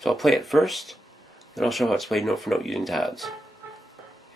So I'll play it first, then I'll show how it's played note for note using tabs.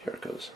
Here it goes.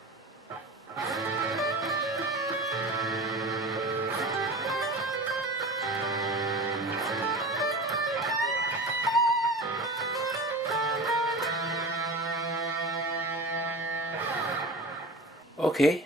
Okay,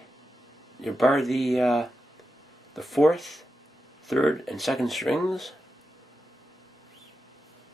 you bar the uh, the fourth, third, and second strings.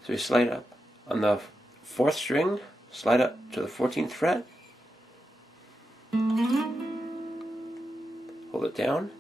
So you slide up on the fourth string, slide up to the 14th fret, hold it down,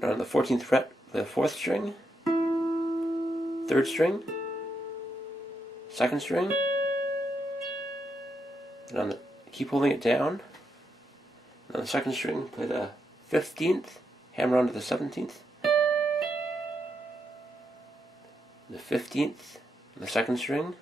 and on the 14th fret, play the fourth string, third string, second string, and on the keep holding it down. And on the second string, play the 15th, hammer on to the 17th, the 15th, the second string,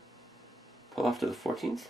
pull off to the 14th,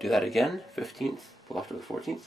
do that again, 15th, pull off to the 14th,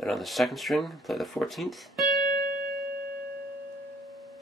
then on the second string, play the 14th,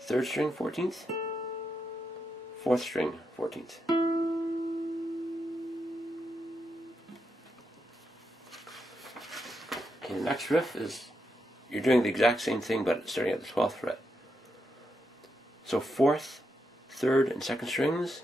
third string, 14th, fourth string, 14th. Okay, the next riff is you're doing the exact same thing but starting at the 12th fret. So fourth, third, and second strings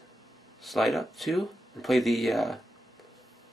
slide up to and play the uh,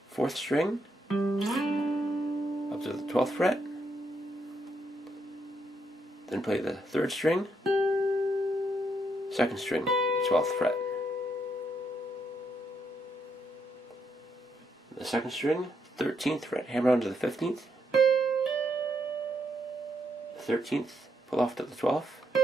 fourth string up to the 12th fret. Then play the third string, second string, 12th fret. The second string, 13th fret, hammer on to the 15th. 13th, pull off to the 12th.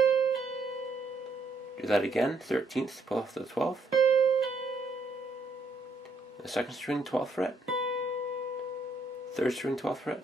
Do that again, 13th, pull off to the 12th. The second string, 12th fret. Third string, 12th fret.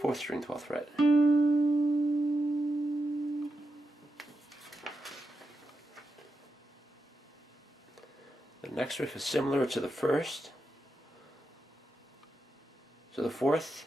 Fourth string, 12th fret. The next riff is similar to the first. So the fourth,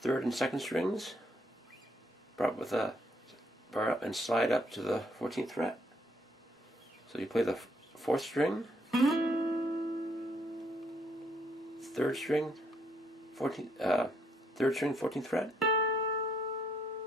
third, and second strings brought with a bar up and slide up to the 14th fret. So you play the fourth string, third string, 14th, uh, third string, 14th fret,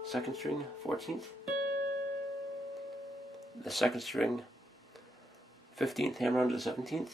second string, 14th, the second string, 15th, hammer onto the 17th,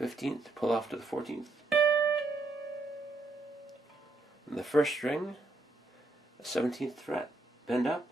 15th, pull off to the 14th, and the first string, 17th fret, bend up,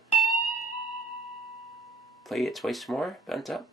play it twice more, bent up,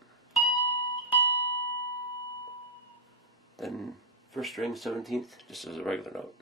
then first string, 17th, just as a regular note.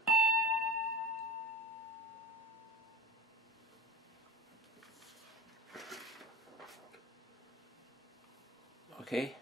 Okay,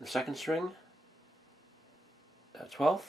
the second string, uh, 12th,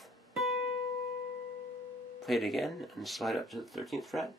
play it again and slide up to the 13th fret.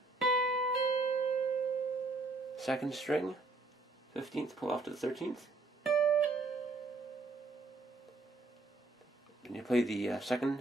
Second string, 15th, pull off to the 13th. Then you play the uh, second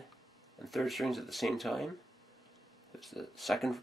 and third strings at the same time. It's the second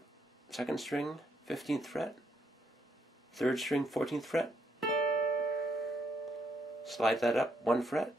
second string, 15th fret, third string, 14th fret. Slide that up one fret,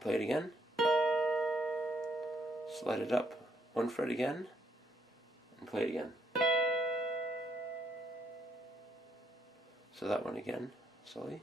play it again. Slide it up one fret again, and play it again. So that one again, slowly.